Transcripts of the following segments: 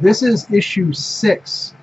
This is issue 6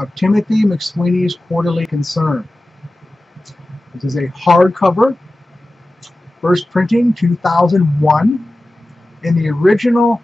of Timothy McSweeney's Quarterly Concern. This is a hardcover, first printing 2001, in the original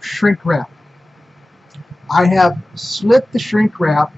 shrink wrap. I have slit the shrink wrap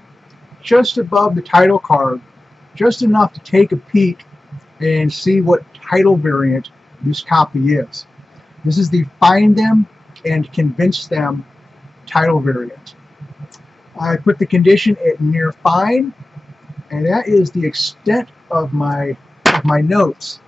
just above the title card, just enough to take a peek and see what title variant this copy is. This is the Find Them and Convince Them title variant. I put the condition at near fine, and that is the extent of my of my notes.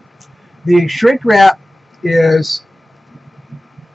The shrink wrap is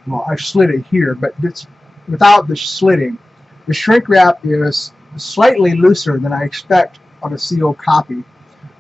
well, I've slid it here, but it's without the slitting. The shrink wrap is slightly looser than I expect on a sealed copy,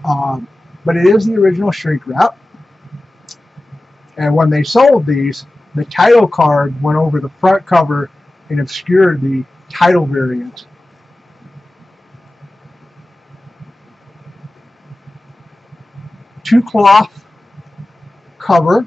um, but it is the original shrink wrap. And when they sold these, the title card went over the front cover and obscured the title variant. Two cloth cover,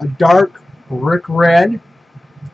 a dark brick red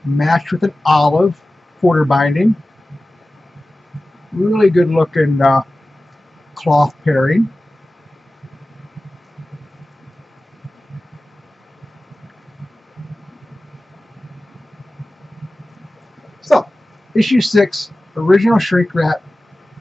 matched with an olive quarter binding. Really good looking uh, cloth pairing. So, issue 6, original shrink wrap,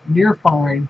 near fine.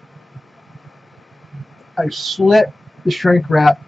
I slit the shrink wrap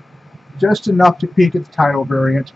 just enough to peek at the title variant,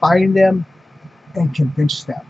find them, and convince them.